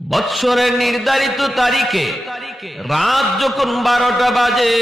বৎসরের নির্ধারিত তারিখে রাত যখন বারোটা বাজে,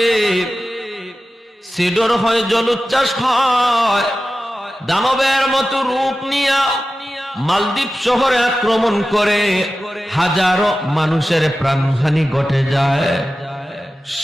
সিডর হয় জলোচ্ছ্বাস হয়। দানবের মতো রূপ নিয়া মালদ্বীপ শহরে আক্রমণ করে হাজারো মানুষের প্রাণহানি ঘটে যায়।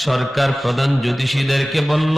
সরকার প্রধান জ্যোতিষীদেরকে বলল,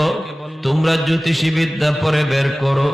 তোমরা জ্যোতিষী বিদ্যা পরে বের করো।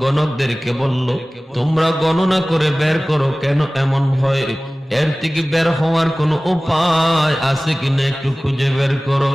গণকদেরকে বলল, তোমরা গণনা করে বের করো, কেন এমন হয়? এর থেকে বের হওয়ার কোনো উপায় আছে কিনা একটু খুঁজে বের করো।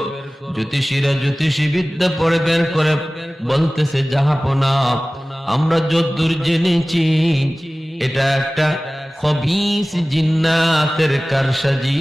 জ্যোতিষীরা জ্যোতিষী বিদ্যা পরে বের করে বলতেছে, জাহাপনা, আমরা যদ্দূর জেনেছি, এটা একটা জিন্নাতের কারসাজি।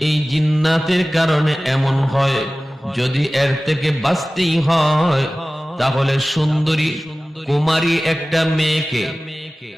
এই জিন্নাতের কারণে এমন হয়, যদি এর থেকে বাঁচতেই হয়, তাহলে সুন্দরী কুমারী একটা মেয়েকে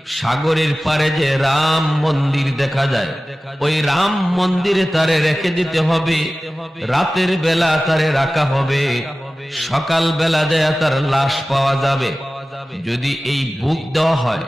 সাগরের পারে যে রাম মন্দির দেখা যায়, ওই রাম মন্দিরে তারে রেখে দিতে হবে। রাতের বেলা তারে রাখা হবে। সকাল বেলা যায় তার লাশ পাওয়া যাবে। যদি এই বুক দেওয়া হয়,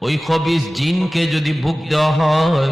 ওই খবিস জিনকে যদি বুক দেওয়া হয়,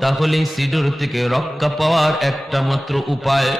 তাহলে সিডুর থেকে রক্ষা পাওয়ার একটা মাত্র উপায়।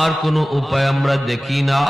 আর কোনো উপায় আমরা দেখি না।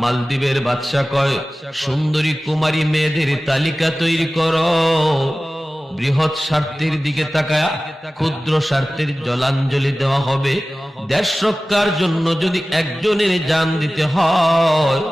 মালদ্বীপের বাদশা কয়, সুন্দরী কুমারী মেয়েদের তালিকা তৈরি করো। বৃহৎ স্বার্থের দিকে তাকায় ক্ষুদ্র স্বার্থের জলাঞ্জলি দেওয়া হবে। দেশ রক্ষার জন্য যদি একজনের জান দিতে হয়,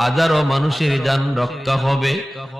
হাজারো মানুষের যান রক্ষা হবে।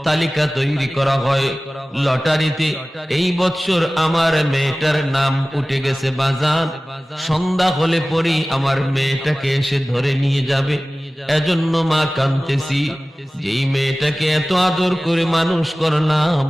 তালিকা তৈরি করা হয়, লটারিতে, এই বছর আমার মেয়েটার নাম উঠে গেছে বাজার। সন্ধ্যা হলে পরেই আমার মেয়েটাকে এসে ধরে নিয়ে যাবে। এজন্য মা কানতেছি যেই মেয়েটাকে এত আদর করে মানুষ করলাম,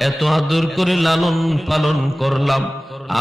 এত আদর করে লালন পালন করলাম,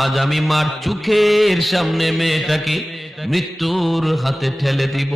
আজ আমি মার চোখের সামনে মেয়েটাকে মৃত্যুর হাতে ঠেলে দিব।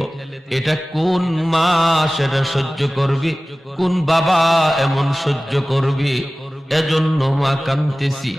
এটা কোন মা সেটা সহ্য করবে, কোন বাবা এমন সহ্য করবে? এজন্য মা কানতেছি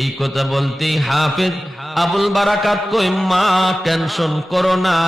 এই কথা বলতেই হাফেজ আবুল বারাকাত কই মা, টেনশন করো না।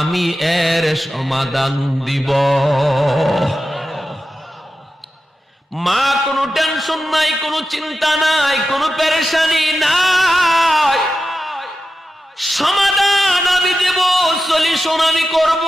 আমি এর সমাধান দিব। মা, কোনো টেনশন নাই, কোনো চিন্তা নাই, কোনো পেরেশানি নাই। সমাধান আমি দেব, সলিউশন আমি করব।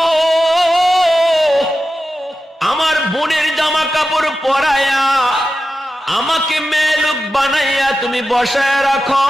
আমার বোনের জামা কাপড় পরায়া, আমাকে মেয়ে লোক বানাইয়া তুমি বসায় রাখো।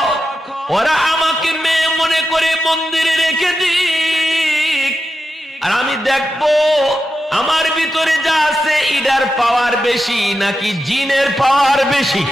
ওরা আমাকে মেয়ে মনে করে মন্দিরে রেখে দিক আর আমি দেখব আমার ভিতরে যা আছে, ইডার পাওয়ার বেশি নাকি জিনের পাওয়ার বেশি?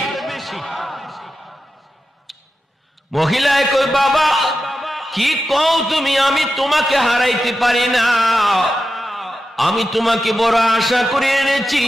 মহিলায় কই, বাবা, কি কও তুমি? আমি তোমাকে হারাইতে পারি না। আমি তোমাকে বড় আশা করে এনেছি।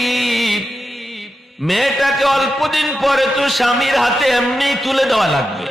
মেয়েটাকে অল্পদিন পরে তো স্বামীর হাতে এমনি তুলে দেওয়া লাগবে।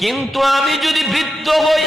কিন্তু আমি যদি বৃদ্ধ হই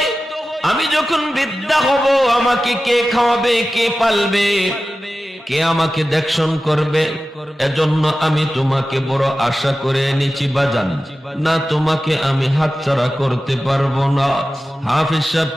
আমি যখন বৃদ্ধা হব আমাকে কে খাওয়াবে কে পালবে? কে আমাকে দেখশন করবে? এজন্য আমি তোমাকে বড় আশা করে এনেছি বাজান। না তোমাকে আমি হাতছাড়া করতে পারব না। হাফিজ সাহেব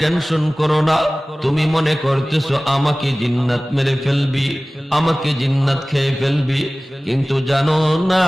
টেনশন করো না। তুমি মনে করতেছো আমাকে জিন্নাত মেরে ফেলবি, আমাকে জিন্নাত খেয়ে ফেলবি। কিন্তু জানো না,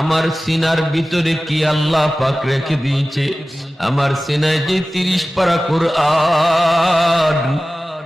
আমার সিনার ভিতরে কি আল্লাহ পাক রেখে দিয়েছে? আমার সিনায় যে তিরিশ পারা কোরআন।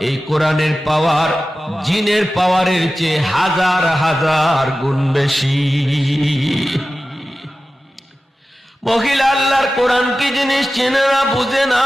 এই কোরআনের পাওয়ার জিনের পাওয়ারের চেয়ে হাজার হাজার গুণ বেশি। মহিলা আল্লাহর কোরআন কি জিনিস চেনে না, বুঝে না?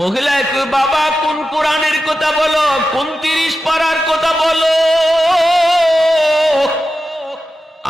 মহিলা বাবা, কোন কোরআনের কথা বলো, কোন তিরিশ পাড়ার কথা বলো?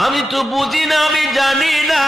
আমি তো বুঝি না, আমি জানি না।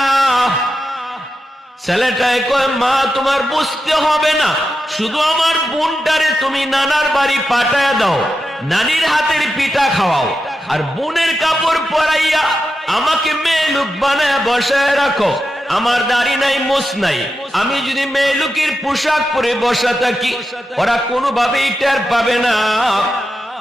ছেলেটায় কয়, মা, তোমার বুঝতে হবে না। শুধু আমার বোনটারে তুমি নানার বাড়ি পাঠায় দাও, নানির হাতের পিঠা খাওয়াও, আর বোনের কাপড় পরাইয়া আমাকে মেয়ে লোক বানায় বসায় রাখো। আমার দাড়ি নাই মোস নাই। আমি যদি মেয়ে লোকের পোশাক পরে বসা থাকি, ওরা কোনোভাবেই টের পাবে না।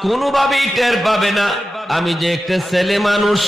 কোনোভাবেই টের পাবে না। আমি যে একটা ছেলে মানুষ,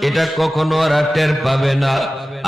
এটা কখনো ওরা টের পাবে না।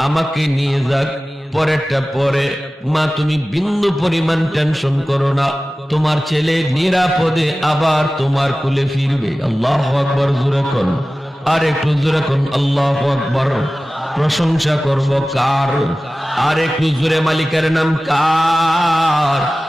আমাকে নিয়ে যাক। পরেরটা পরে, মা, তুমি বিন্দু পরিমাণ টেনশন করো না। তোমার ছেলে নিরাপদে আবার তোমার কুলে ফিরবে। আল্লাহ আকবর, জোরে কোন। আর একটু জোরে কোন, আল্লাহ আকবর। প্রশংসা করব কার? আর একটু জোরে, মালিকের নাম কার?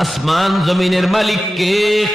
আসমান জমিনের মালিক কে?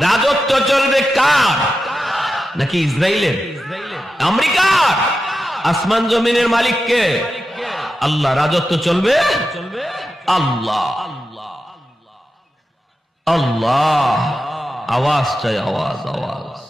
রাজত্ব চলবে কার? নাকি ইসরায়েলের আমেরিকার? আসমান জমিনের মালিক কে? আল্লাহ রাজত্ব চলবে? আল্লাহ। আল্লাহ। আওয়াজ চাই, আওয়াজ আওয়াজ।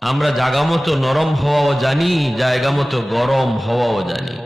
আমরা জায়গা মতো নরম হওয়াও জানি, জায়গা মতো গরম হওয়াও জানি।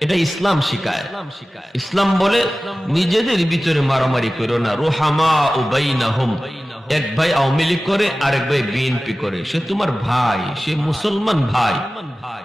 এটা ইসলাম শিখায়। ইসলাম বলে নিজেদের ভিতরে মারামারি করো না। রোহামা ও বাইনাহুম। এক ভাই আওয়ামী লীগ করে, আরেক ভাই বিএনপি করে। সে তোমার ভাই, সে মুসলমান ভাই।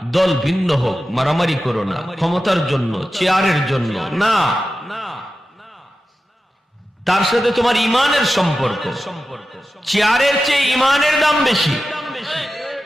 দল ভিন্ন হোক, মারামারি করো না। ক্ষমতার জন্য, চেয়ারের জন্য, না। তার সাথে তোমার ইমানের সম্পর্ক। চেয়ারের চেয়ে ইমানের দাম বেশি।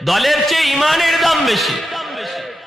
দলের চেয়ে ইমানের দাম বেশি।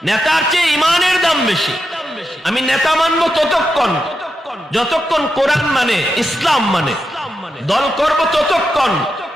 নেতার চেয়ে ইমানের দাম বেশি। আমি নেতা মানব ততক্ষণ। যতক্ষণ কোরআন মানে ইসলাম মানে। দল করব ততক্ষণ।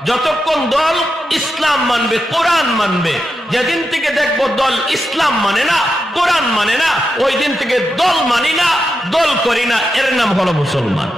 যতক্ষণ দল ইসলাম মানবে, কোরআন মানবে। যেদিন থেকে দেখব দল ইসলাম মানে না, কোরআন মানে না, ওই দিন থেকে দল মানি না, দল করি না, এর নাম হলো মুসলমান।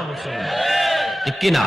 কিনা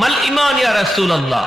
মাল ইমান ইয়া রাসূলুল্লাহ।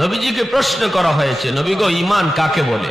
নবীজিকে প্রশ্ন করা হয়েছে, নবী গো, ইমান কাকে বলে?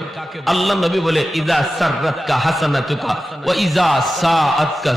আল্লাহ নবী বলে ইজা সাররাতকা হাসানাতুকা ওয়া ইজা সাআতকা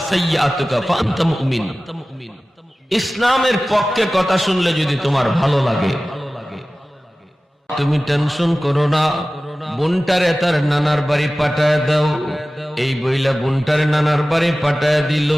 মুমিন। ইসলামের পক্ষে কথা শুনলে যদি তোমার ভালো লাগে, তুমি টেনশন করো না, বোনটারে তার নানার বাড়ি পাঠায় দাও। এই বইলা বোনটারে নানার বাড়ি পাঠায় দিল।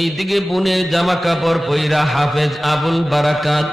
এইদিকে বোনের জামা কাপড় পইরা হাফেজ আবুল বারাকাত,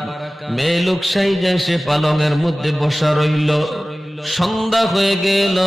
মেয়ে লোক সাইজে সে পালঙের মধ্যে বসা রইল। সন্ধ্যা হয়ে গেল,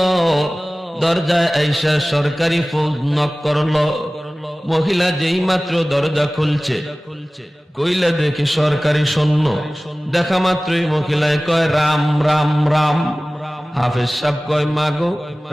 দরজায় আইসা সরকারি ফৌজ নক করল। মহিলা যেই মাত্র দরজা খুলছে, কইলা দেখে সরকারি সৈন্য। দেখা মাত্রই মহিলায় কয়, রাম রাম রাম। হাফেজ সাহেব কয়, মাগো,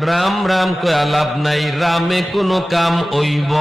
রাম রাম কয় আলাপ নাই। রামে কোনো কাম ওইব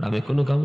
রামে কোনো কাম?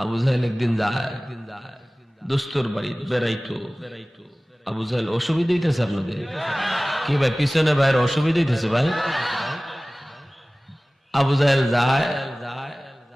আবু জাহেল একদিন যায়, দোস্তর বাড়ি বেড়াইতো। আবু জাহেল, অসুবিধা হইতেছে আপনাদের? কি ভাই, পিছনে ভাইয়ের ভাই? আবু জাহেল যায়,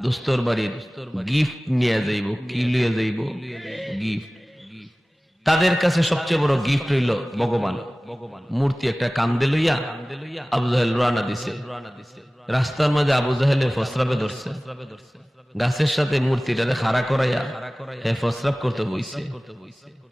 দোস্তর বাড়ির গিফট নিয়ে যাইব, কি লিয়ে যাইব? গিফট তাদের কাছে সবচেয়ে বড় গিফট হইল ভগবান। মূর্তি একটা কান্দে লইয়া আবু জাহেল রানা দিছে। রাস্তার মাঝে আবু জাহেলে ফসরাবে ধরছে। গাছের সাথে মূর্তিটারে খাড়া করাইয়া হে ফসরাব করতে বইছে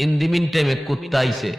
ইন টাইমে কুত্তা আইছে।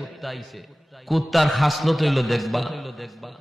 কুত্তার খাসলত হইল দেখবা,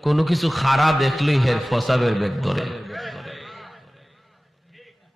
কোনো কিছু খাড়া দেখলেই হের ফসাবের বেগ ধরে।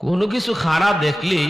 কোনো কিছু খাড়া দেখলেই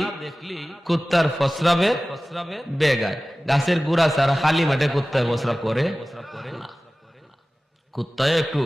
কুত্তার ফসরাবে বেগায় গাছের গুড়া ছাড়া খালি মাঠে কুত্তায় ফসরাব করে না। কুত্তায় একটু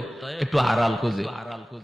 একটু আড়াল খুঁজে।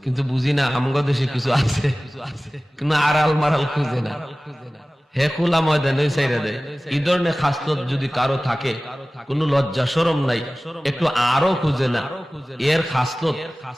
কিন্তু বুঝি না, আমগো দেশে কিছু আছে। কিন্তু আড়াল মারাল খুঁজে না। হে খোলা ময়দান ওই সাইডে দেয়। এই ধরনের খাসলত যদি কারও থাকে, কোনো লজ্জা সরম নাই, একটু আরও খুঁজে না। এর খাসলত,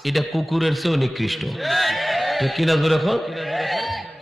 এটা কুকুরের চেয়েও নিকৃষ্ট। তো কিনা জোরে এখন?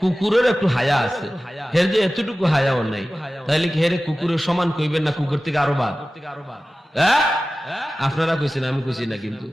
কুকুরের একটু হায়া আছে। হের যে এতটুকু হায়াও নাই। তাহলে কি হেরে কুকুরের সমান কইবেন না কুকুর থেকে আরও বাদ? আপনারা কইছেন, আমি কইছি না কিন্তু।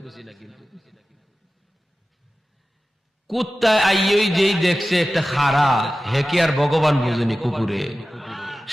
কুত্তা আইয়ই যেই দেখছে একটা খারা হেকে আর ভগবান বুঝুনি কুকুরে?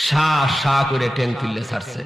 সা সা করে ট্যাং তুললে ছাড়ছে।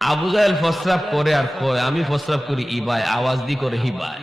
আবু জাহেল ফসরাব করে আর কয়, আমি ফসরাব করি ইবায়, আওয়াজ দি করে হিবায়।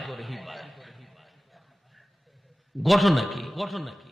ঘটনা কি? ঘটনা কি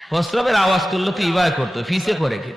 ফসরাবের আওয়াজ করল তো ইবায় করতো, ফিসে করে কি?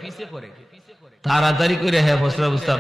তাড়াতাড়ি করে হ্যাঁ ফসরাব উস্তাব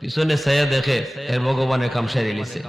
পিছনে সাইয়া দেখে এর ভগবানের কাম সারি লিছে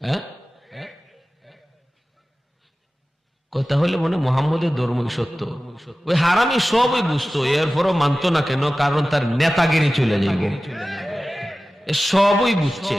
হ্যাঁ? কথা হলে মনে মোহাম্মদের ধর্মই সত্য। ওই হারামি সবই বুঝতো, এরপরও মানতো না কেন, কারণ তার নেতাগিরি চলে এ সবই বুঝছে।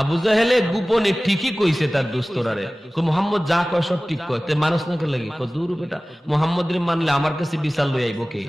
আবু জাহেলে গোপনে ঠিকই কইছে তার দুস্তরারে। কো মোহাম্মদ যা কয় সব ঠিক কয়। তে মানুষ না কে? লাগি দূর বেটা। মোহাম্মদ রে মানলে আমার কাছে বিশাল লই আইব কে?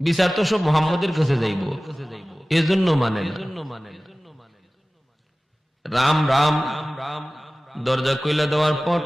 বিচার তো সব মোহাম্মদের কাছে যাইব। এজন্য মানে না। রাম রাম, দরজা কইলা দেওয়ার পর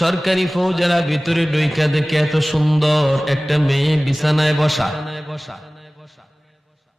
সরকারি ফৌজেরা ভিতরে ডইকা দেখে এত সুন্দর একটা মেয়ে বিছানায় বসা বসা।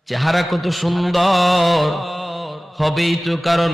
চেহারা কত সুন্দর। হবেই তো কারণ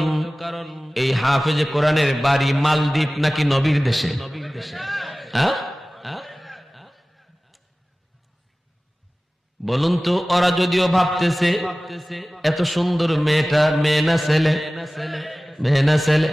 এই হাফেজে কোরআনের বাড়ি মালদ্বীপ নাকি নবীর দেশে? হ্যাঁ? বলুন তো, ওরা যদিও ভাবতেছে এত সুন্দর মেয়েটা, মেয়ে না ছেলে? মেয়ে না ছেলে?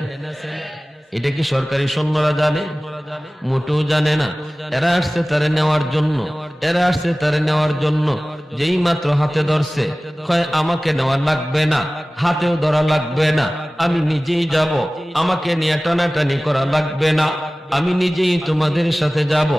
এটা কি সরকারি সৈন্যরা জানে? মোটেও জানে না। এরা আসছে তারে নেওয়ার জন্য। এরা আসছে তারে নেওয়ার জন্য। যেই মাত্র হাতে ধরছে, কয়, আমাকে নেওয়া লাগবে না, হাতেও ধরা লাগবে না, আমি নিজেই যাব, আমাকে নিয়ে টানাটানি করা লাগবে না। আমি নিজেই তোমাদের সাথে যাব।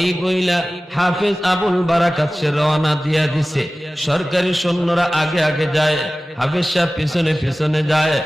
এই বইলা হাফেজ আবুল বারাকাত সে রওনা দিয়া দিছে। সরকারি সৈন্যরা আগে আগে যায়, হাফেজ সাহেব পিছনে পিছনে যায়।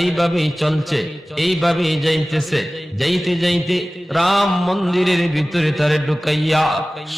এইভাবেই চলছে, এইভাবেই যাইতেছে। যাইতে যাইতে রাম মন্দিরের ভিতরে তারে ঢুকাইয়া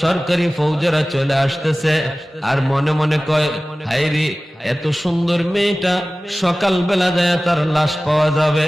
সরকারি ফৌজরা চলে আসতেছে। আর মনে মনে কয় হাইরে এত সুন্দর মেয়েটা সকাল বেলা যায় তার লাশ পাওয়া যাবে।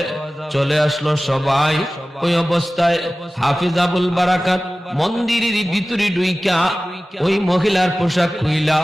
চলে আসলো সবাই। ওই অবস্থায় হাফিজ আবুল বারাকাত মন্দিরের ভিতরে ডুইকা ওই মহিলার পোশাক খুইলা,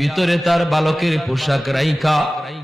ভিতরে তার বালকের পোশাক রাইখা,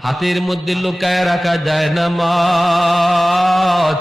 হাতের মধ্যে লুকায় রাখা যায় না মাছ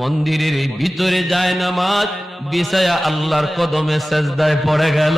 মন্দিরের ভিতরে যায় না মাছ বিছায়া আল্লাহর কদমে সেজদায় পড়ে গেল।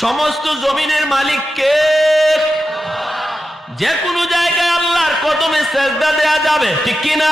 সমস্ত জমিনের মালিক কে যে কোনো জায়গায় আল্লাহর কদমে সেজদা দেয়া যাবে, ঠিক কি না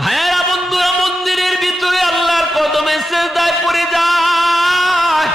ভাইয়েরা, বন্ধুরা, মন্দিরের ভিতরে আল্লাহর কদমে সেজদায় পড়ে যায়।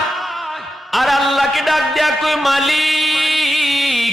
আর আল্লাহকে ডাক দেয়া কই মালিক,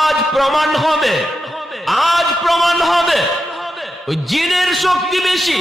আজ প্রমাণ হবে, আজ প্রমাণ হবে। ওই জিনের শক্তি বেশি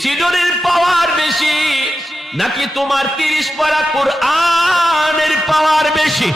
সিডরের পাওয়ার বেশি, নাকি তোমার তিরিশ পারা কোরআনের পাওয়ার বেশি?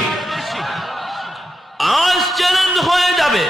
আজ চ্যালেঞ্জ হয়ে যাবে।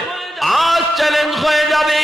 আজ চ্যালেঞ্জ হয়ে যাবে।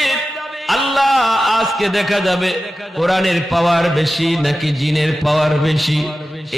আল্লাহ আজকে দেখা যাবে, কোরআনের পাওয়ার বেশি নাকি জিনের পাওয়ার বেশি?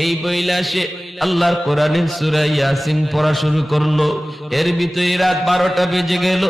এই বইলা সে আল্লাহর কোরআনের সূরা ইয়াসিন পড়া শুরু করল। এর ভিতরে রাত বারোটা বেজে গেল।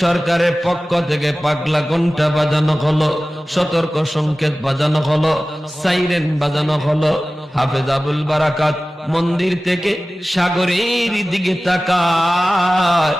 সরকারের পক্ষ থেকে পাগলা ঘণ্টা বাজানো হলো, সতর্ক সংকেত বাজানো হলো, সাইরেন বাজানো হলো। হাফেজ আবুল বারাকাত মন্দির থেকে সাগরের দিকে তাকায়।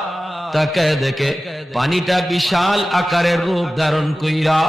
তাকায় দেখে? পানিটা বিশাল আকারের রূপ ধারণ কইরা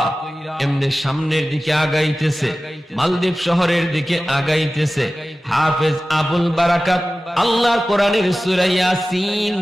এমনি সামনের দিকে আগাইতেছে, মালদ্বীপ শহরের দিকে আগাইতেছে। হাফেজ আবুল বারাকাত, আল্লাহর কোরআনের সূরা ইয়াসিন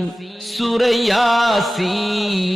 সূরা ইয়াসিন,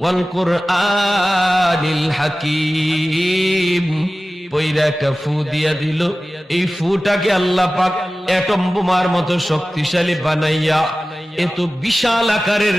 ওয়াল কুরআনিল হাকীম। পইরা একটা ফু দিয়া দিল। এই ফুটাকে আল্লাহ পাক অ্যাটম বোমার মতো শক্তিশালী বানাইয়া এত বিশাল আকারের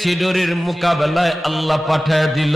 সিডরের মোকাবেলায় আল্লাহ পাঠায় দিল।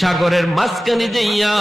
সাগরের মাঝখানে যে ইয়া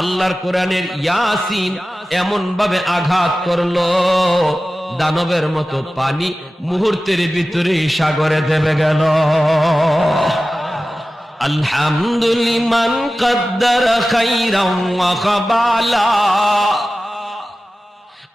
আল্লাহর কোরআনের ইয়াসিন এমন ভাবে আঘাত করল। দানবের মতো পানি মুহূর্তের ভিতরে সাগরে দেবে গেল। আলহামদুলিমান কদ্দার খাইরাম ওয়া খাবালা।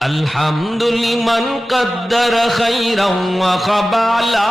الحمد لمن قدر خيرا وخبالا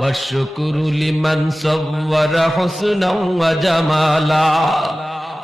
والشكر لمن صور حسنا وجمالا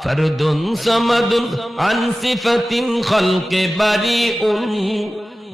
فرد صمد عن صفة خلق بريء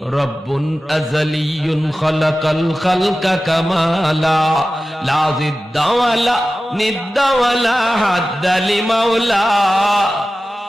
رب أزلي خلق الخلق كمالا لا ضد ولا ند ولا حد لمولا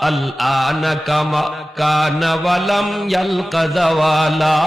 الآن كما كان ولم يلق زوالا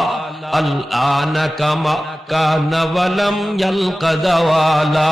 الآن كما كان ولم يلق زوالا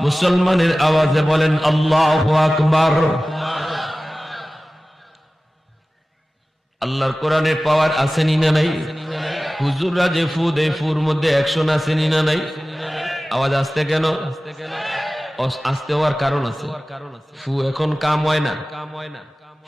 মুসলমানের আওয়াজে বলেন আল্লাহু আকবার আল্লাহর কোরআনের পাওয়ার আসেনি না নাই হুজুররা যে ফু দেয় ফুর মধ্যে অ্যাকশন আসেনি না নাই আওয়াজ আসতে কেন অস- আসতে হওয়ার কারণ আছে। ফু এখন কাম হয় না।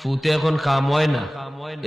ফুতে এখন কাম হয় না।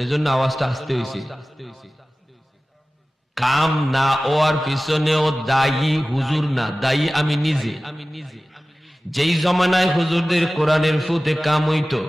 এজন্য আওয়াজটা আসতে হয়েছে কাম না ওয়ার পিছনেও দায়ী হুজুর না, দায়ী আমি নিজে। যেই জমানায় হুজুরদের কোরআনের ফুতে কাম হইতো,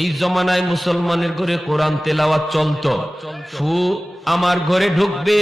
এই জমানায় মুসলমানের ঘরে কোরআন তেলাওয়াত চলতো। ফু আমার ঘরে ঢুকবে,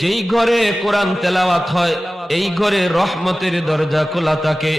যেই ঘরে কোরআন তেলাওয়াত হয় এই ঘরে রহমতের দরজা খোলা থাকে।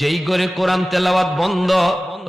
যেই ঘরে কোরআন তেলাওয়াত বন্ধ,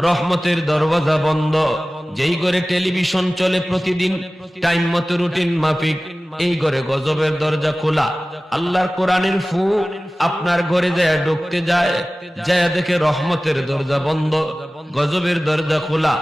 রহমতের দরওয়াজা বন্ধ। যেই ঘরে টেলিভিশন চলে প্রতিদিন, টাইম মতো রুটিন মাফিক, এই ঘরে গজবের দরজা খোলা। আল্লাহর কোরআনের ফু আপনার ঘরে যায়, ঢুকতে যায় যায় দেখে রহমতের দরজা বন্ধ, গজবের দরজা খোলা।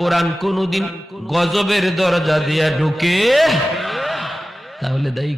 কোরআন কোনদিন গজবের দরজা দিয়া ঢুকে, তাহলে দায়ী?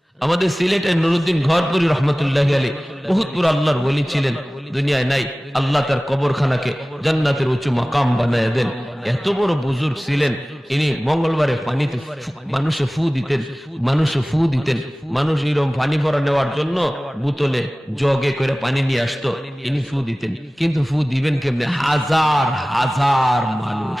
আমাদের সিলেটের নুরুদ্দিন ঘরপুরি রহমতুল্লাহ আলী বহুতপুর আল্লাহর বলি ছিলেন। দুনিয়ায় নাই। আল্লাহ তার কবরখানাকে জান্নাতের উঁচু মাকাম বানায় দেন। এত বড় বুজুর্গ ছিলেন। ইনি মঙ্গলবারে পানিতে মানুষে ফু দিতেন, মানুষে ফু দিতেন। মানুষ এরকম পানি ভরা নেওয়ার জন্য বোতলে জগে করে পানি নিয়ে আসতো। ইনি ফু দিতেন। কিন্তু ফু দিবেন কেমনে? হাজার হাজার মানুষ।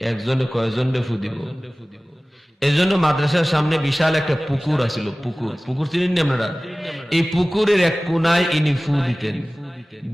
একজনে কয়জনে ফু দিব? এই জন্য মাদ্রাসার সামনে বিশাল একটা পুকুর আছিল পুকুর। পুকুর চিনেন নি আপনারা? এই পুকুরের এক কোনায় ইনি ফু দিতেন।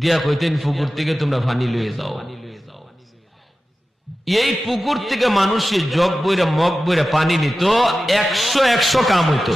দিয়া কইতেন, পুকুর থেকে তোমরা পানি লয়ে যাও। এই পুকুর থেকে মানুষের জগ বইরা, মগ বইরা পানি নিত, একশো একশো কাম হইতো।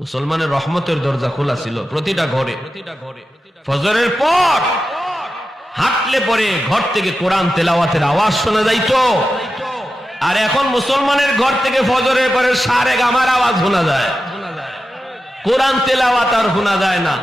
মুসলমানের রহমতের দরজা খোলা ছিল প্রতিটা ঘরে। ফজরের পর হাঁটলে পরে ঘর থেকে কোরআন তেলাওয়াতের আওয়াজ শোনা যাইতো। আর এখন মুসলমানের ঘর থেকে ফজরের পরে সারে গামার আওয়াজ শোনা যায়। কোরআন তেলাওয়াত আর শোনা যায় না।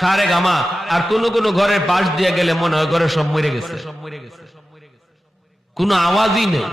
সারে গামা আর কোন কোন ঘরের পাশ দিয়ে গেলে মনে হয় ঘরে সব মরে গেছে। কোন আওয়াজই নেই।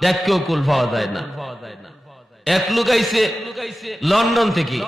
দেখকেও কুল পাওয়া যায় না। এক লোক আইছে লন্ডন থেকে।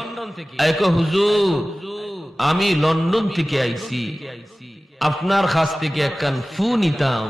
এক হুজুর, আমি লন্ডন থেকে আইছি। আপনার কাছ থেকে একখান ফু নিতাম।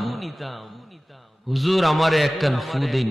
হুজুর আমারে একখান ফু দিন।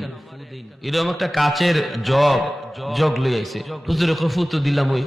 এরকম একটা কাচের জগ জগ লই আইছে। হুজুর ওকে ফু তো দিলাম ওই।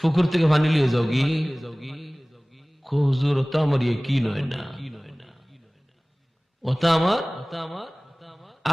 ফুকুর থেকে পানি লিয়ে যাও কি কো হুজুর ওটা আমার ইয়ে কি নয় না। ওটা আমার,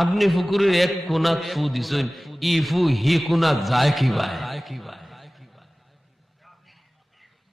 আপনি ফুকুরের এক কোনাত ফু দিছেন। ই ফু হি কোনাত যায় কি ভাই তো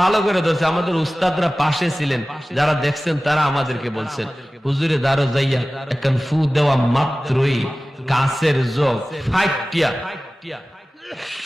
ভালো করে ধরছো। আমাদের উস্তাদরা পাশে ছিলেন। যারা দেখছেন, তারা আমাদেরকে বলছেন, হুজুরে দাঁড়ো যাইয়া একখান ফু দেওয়া মাত্রই কাছের জগ ফাইটিয়া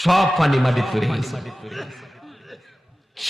সব পানি মাটি পড়ে গেছে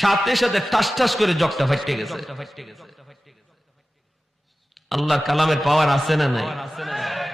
সাথে সাথে টাস টাস করে জগটা ফাইটে গেছে। আল্লাহর কালামের পাওয়ার আছে না নাই?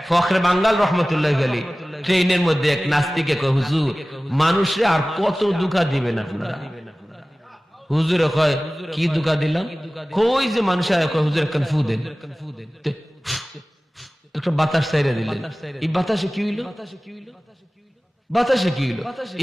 ফখরে বাঙ্গাল রহমতুল্লাহ গেলি ট্রেনের মধ্যে এক নাস্তিকে কয়, হুজুর, মানুষে আর কত দুঃখা দিবেন আপনারা? হুজুরে কয়, কি দুঃখা দিলাম? কই যে মানুষ আয় কয়, হুজুর একখান ফু দেন। একটা বাতাস চাইরা দিলেন। এই বাতাসে কি হইল বাতাসে কি হইল?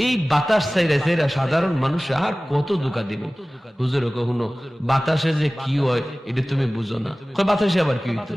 এই বাতাস চাইরা চাইরা সাধারণ মানুষ আর কত দুঃখা দিবে? হুজুর কখনো বাতাসে যে কি হয় এটা তুমি বুঝো না। বাতাসে আবার কি হইতো?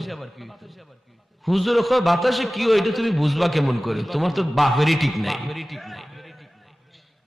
হুজুর কয় বাতাসে কি হয় এটা তুমি বুঝবা কেমন করে? তোমার তো বাপেরই ঠিক নাই।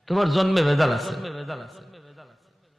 তোমার জন্মে ভেজাল আছে।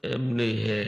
এমনি হে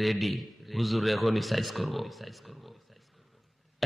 রেডি। হুজুর এখনই সাইজ করব।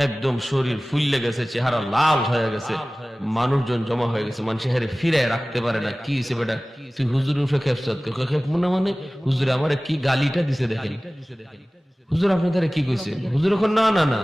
একদম শরীর ফুললে গেছে, চেহারা লাল হয়ে গেছে, মানুষজন জমা হয়ে গেছে, মানুষ হেরে ফিরে রাখতে পারে না। কি বেটা? তুই হুজুর খেপছ খেপমু মানে হুজুর আমার কি গালিটা দিছে দেখেন? হুজুর আপনার দ্বারা কি কইছে হুজুর এখন না না না।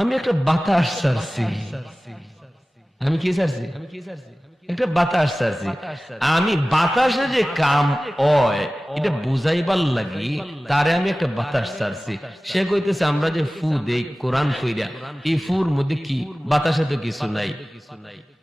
আমি একটা বাতাস ছাড়ছি। আমি কি ছাড়ছি? একটা বাতাস ছাড়ছি আমি বাতাসে যে কাম হয়, এটা বুঝাইবার লাগি, তারে আমি একটা বাতাস ছাড়ছি। সে কইতেছে, আমরা যে ফু দেই, কোরআন ফইরা এই ফুর মধ্যে কি? বাতাসে তো কিছু নাই।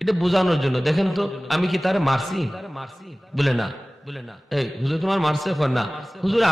এটা বোঝানোর জন্য। দেখেন তো, আমি কি তারে মারছি? বলে না।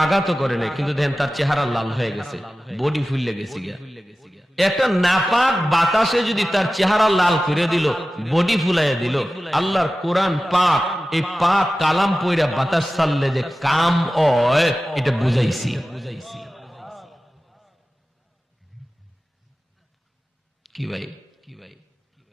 আঘাত করে নাই, কিন্তু দেখেন তার চেহারা লাল হয়ে গেছে, বডি ফুললে গেছে গিয়া। একটা নাপাক বাতাসে যদি তার চেহারা লাল করে দিল, বডি ফুলাইয়া দিল, আল্লাহর কোরআন পাক, এই পাক কালাম পইরা বাতাস ছাড়লে যে কাম হয়, এটা বুঝাইছি। কি ভাই?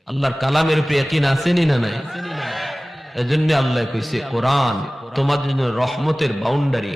আল্লাহর কালামের উপরে একই আসেনি না নাই? এজন্য আল্লাহ কইছে, কোরআন তোমাদের জন্য রহমতের বাউন্ডারি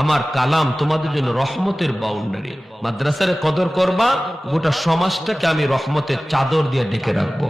আমার কালাম তোমাদের জন্য রহমতের বাউন্ডারি মাদ্রাসারে কদর করবা, গোটা সমাজটাকে আমি রহমতের চাদর দিয়ে ডেকে রাখব।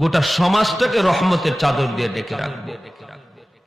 গোটা সমাজটাকে রহমতের চাদর দিয়ে ডেকে রাখব।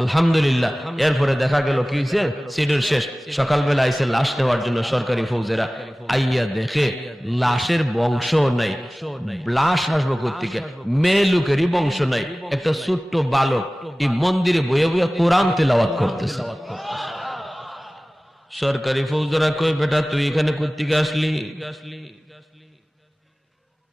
আলহামদুলিল্লাহ, এরপরে দেখা গেল কি হয়েছে সিডুর শেষ। সকালবেলা আইসে লাশ নেওয়ার জন্য সরকারি ফৌজেরা আইয়া দেখে লাশের বংশ নাই লাশ আসব কোথেকে মেয়ে লোকেরই বংশ নাই। একটা ছোট্ট বালক এই মন্দিরে বয়ে বয়ে কোরআন তেলাওয়াত করতেছে। সরকারি ফৌজরা কই বেটা, তুই এখানে কোথেকে আসলি?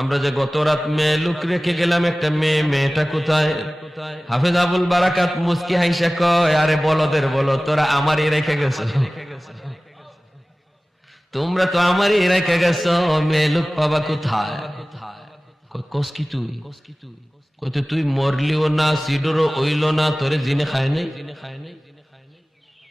আমরা যে গত রাত মেয়ে লোক রেখে গেলাম, একটা মেয়ে, মেয়েটা কোথায়? হাফেজ আবুল বারাকাত মুস্কি হাইসা কয়, আরে বলদের বলো, তোরা আমারই রেখে গেছো। তোমরা তো আমারই রেখে গেছো, মেয়ে লোক পাবা কোথায়? কস কি তুই? কই তো তুই মরলিও না, সিডরও ওইলো না, তোরে জিনে খায় নাই?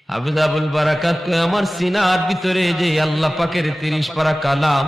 হাফিজ আবুল বারাকাত আমার সিনার ভিতরে যে আল্লাহ পাকের তিরিশ পারা কালাম,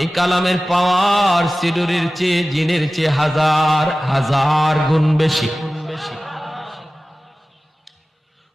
এই কালামের পাওয়ার সিডুরের চেয়ে, জিনের চেয়ে হাজার হাজার গুণ বেশি।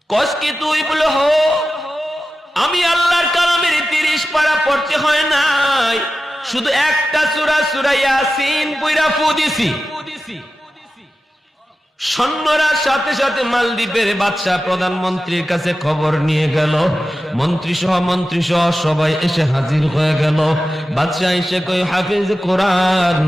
কস তুই বলে হো? আমি আল্লাহর কালামের তিরিশ পারা পড়তে হয় নাই। শুধু একটা সুরা সুরা ইয়াসিন পুইরা ফু দিছি। সৈন্যরা সাথে সাথে মালদ্বীপের বাদশাহ প্রধানমন্ত্রীর কাছে খবর নিয়ে গেল। মন্ত্রী সহ মন্ত্রী সহ সবাই এসে হাজির হয়ে গেল। বাদশাহ এসে কই হাফিজ কোরআন,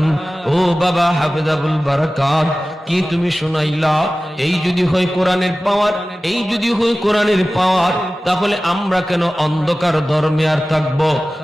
ও বাবা হাফিজ আবুল বারাকাত কি তুমি শোনাইলা? এই যদি হয় কোরআনের পাওয়ার, এই যদি হয় কোরআনের পাওয়ার, তাহলে আমরা কেন অন্ধকার ধর্মে আর থাকব?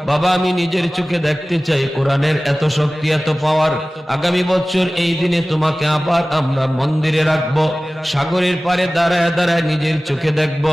বাবা, আমি নিজের চোখে দেখতে চাই কোরআনের এত শক্তি, এত পাওয়ার। আগামী বছর এই দিনে তোমাকে আবার আমরা মন্দিরে রাখব, সাগরের পারে দাঁড়ায় দাঁড়ায় নিজের চোখে দেখব।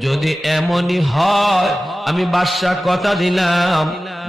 যদি এমনই হয়, আমি বাদশাহ কথা দিলাম।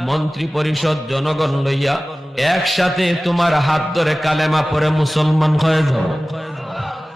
মন্ত্রী পরিষদ জনগণ লইয়া একসাথে তোমার হাত ধরে কালেমা পরে মুসলমান হয়ে যাও।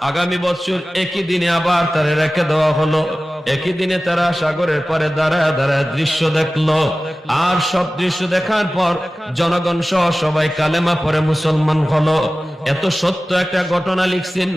আগামী বছর একই দিনে আবার তারে রেখে দেওয়া হলো। একই দিনে তারা সাগরের পরে দাঁড়ায় দাঁড়ায় দৃশ্য দেখল। আর সব দৃশ্য দেখার পর জনগণ সহ সবাই কালেমা পরে মুসলমান হলো। এত সত্য একটা ঘটনা লিখছেন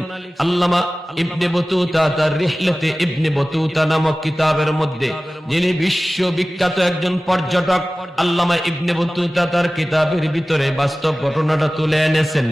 আল্লামা ইবনে বতুতা, তার রিহলতে ইবনে বতুতা নামক কিতাবের মধ্যে, যিনি বিশ্ব বিখ্যাত একজন পর্যটক। আল্লামা ইবনে বতুতা তার কিতাবের ভিতরে বাস্তব ঘটনাটা তুলে এনেছেন।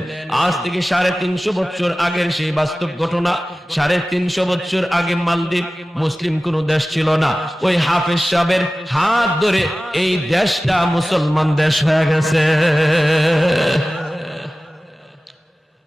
আজ থেকে সাড়ে তিনশো বছর আগের সেই বাস্তব ঘটনা, সাড়ে তিনশো বছর আগে মালদ্বীপ মুসলিম কোন দেশ ছিল না। ওই হাফেজ সাহেবের হাত ধরে এই দেশটা মুসলমান দেশ হয়ে গেছে।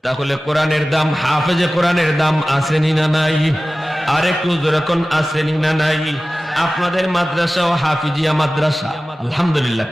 তাহলে কোরআনের দাম, হাফেজে কোরআনের দাম আসেনি না নাই? আর একটু যেরকম আসেনি না নাই? আপনাদের মাদ্রাসা ও হাফিজিয়া মাদ্রাসা। আলহামদুলিল্লাহ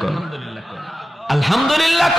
আলহামদুলিল্লাহ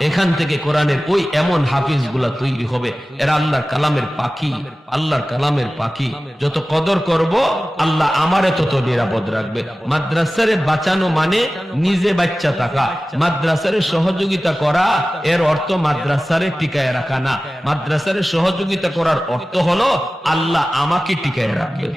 এখান থেকে কোরআনের ওই এমন হাফিজগুলা তৈরি হবে। এরা আল্লাহর কালামের পাখি, আল্লাহর কালামের পাখি। যত কদর করব, আল্লাহ আমারে তত নিরাপদ রাখবে। মাদ্রাসারে বাঁচানো মানে নিজে বাচ্চা থাকা। মাদ্রাসারে সহযোগিতা করা, এর অর্থ মাদ্রাসারে টিকায় রাখা না। মাদ্রাসারে সহযোগিতা করার অর্থ হলো, আল্লাহ আমাকে টিকায় রাখবে।